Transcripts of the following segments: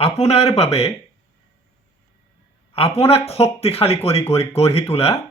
আপোনাৰ বাবে আপোনাক শক্তিশালী কৰি কৰি গঢ়ি তোলা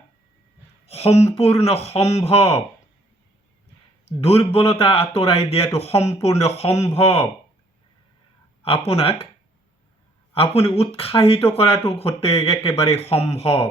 সম্পূৰ্ণ সম্ভৱ। দুৰ্বলতা আঁতৰাই দিয়াটো সম্পূৰ্ণ সম্ভৱ। আপোনাক, আপুনি উৎসাহিত কৰাটো সতে একেবাৰে সম্ভৱ।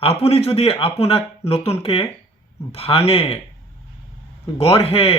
আপুনি যদি আপোনাক নতুনকৈ ভাঙে, গঢ়ে,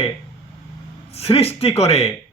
সৃষ্টি কৰে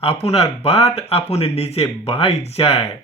আপোনাৰ বাট আপুনি নিজে বাই যায়।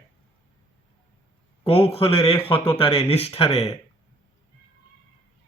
কৌশলেৰে, সততাৰে, নিষ্ঠাৰে।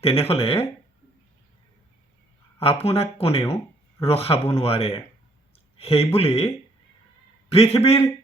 তেনেহ'লে আপোনাক কোনেও ৰখাব নোৱাৰে। সেইবুলি পৃথিৱীৰ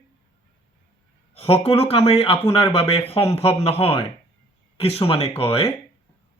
সকলো কামেই আপোনাৰ বাবে সম্ভৱ নহয়। কিছুমানে কয়,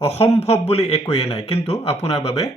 অসম্ভৱ বুলি একোৱেই নাই। কিন্তু আপোনাৰ বাবে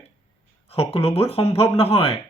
সকলোবোৰ সম্ভৱ নহয়।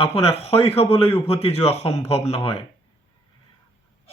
আপোনাৰ শৈশৱলৈ উভতি যোৱা সম্ভৱ নহয়।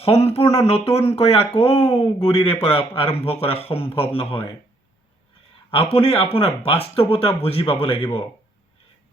সম্পূৰ্ণ নতুনকৈ আকৌ গুৰিৰে পৰা আৰম্ভ কৰা সম্ভৱ নহয়। আপুনি আপোনাৰ বাস্তৱতা বুজি পাব লাগিব।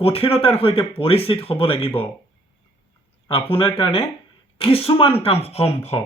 কঠিনতাৰ সৈতে পৰিচিত হ'ব লাগিব। আপোনাৰ কাৰণে কিছুমান কাম সম্ভৱ।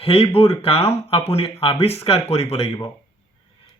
সেইবোৰ কাম আপুনি আৱিষ্কাৰ কৰিব লাগিব।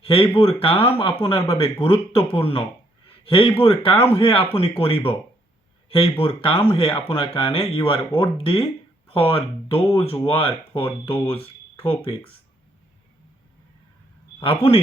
সেইবোৰ কাম আপোনাৰ বাবে গুৰুত্বপূৰ্ণ। সেইবোৰ কামহে আপুনি কৰিব। সেইবোৰ কামহে আপোনাৰ কাৰণে you are ready for those work for those topics আপুনি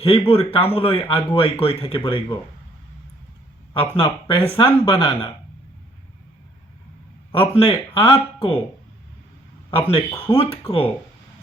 সেইবোৰ কামলৈ আগুৱাই গৈ থাকিব লাগিব अपना पहचान बनाना अपने आप को अपने खुद को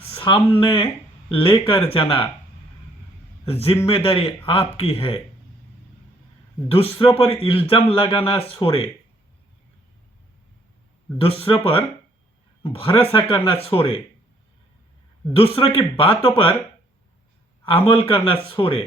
सामने लेकर जाना जिम्मेदारी आपकी है दूसरों पर इल्जाम लगाना छोड़े दूसरों पर भरोसा करना छोड़े दूसरों की बातों पर अमल करना छोड़े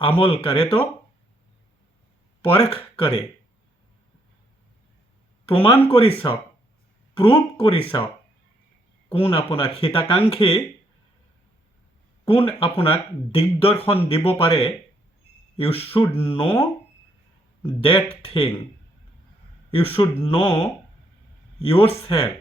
अमल करे तो পৰখ কৰে প্ৰমাণ কৰি চাওক প্ৰুভ কৰি চাওক কোন আপোনাৰ হিতাকাংক্ষী কোন আপোনাক দিগদৰ্শন দিব পাৰে you should know' that thing you should know' yourself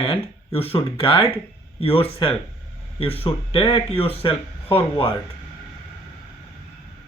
and you should guide yourself you should take yourself forward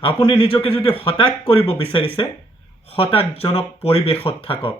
আপুনি নিজকে যদি হতাশ কৰিব বিচাৰিছে, হতাশজনক পৰিৱেশত থাকক।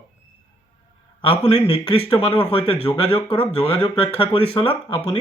আপুনি নিকৃষ্ট মানুহৰ সৈতে যোগাযোগ কৰক, যোগাযোগ ৰক্ষা কৰি চলক। আপুনি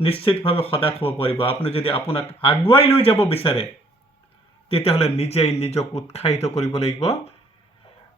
নিশ্চিতভাৱে হতাশ হ'ব পাৰিব। আপুনি যদি আপোনাক আগুৱাই লৈ যাব বিচাৰে তেতিয়াহ'লে নিজেই নিজক উৎসাহিত কৰিব লাগিব,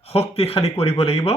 শক্তিশালী কৰিব লাগিব।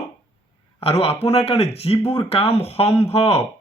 আৰু আপোনাৰ কাৰণে যিবোৰ কাম সম্ভৱ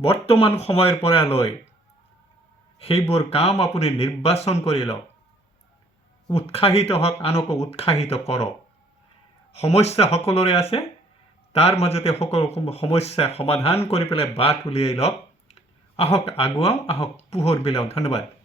বৰ্তমান সময়ৰ পৰা লৈ, সেইবোৰ কাম আপুনি নিৰ্বাচন কৰি লওক। উৎসাহিত হওক, আনকো উৎসাহিত কৰক। সমস্যা সকলোৰে আছে। তাৰ মাজতে সকলো সম- সমস্যা সমাধান কৰি পেলাই বাট উলিয়াই লওক। আহক, আগুৱাওঁ, আহক, পোহৰ বিলাওঁ। ধন্যবাদ।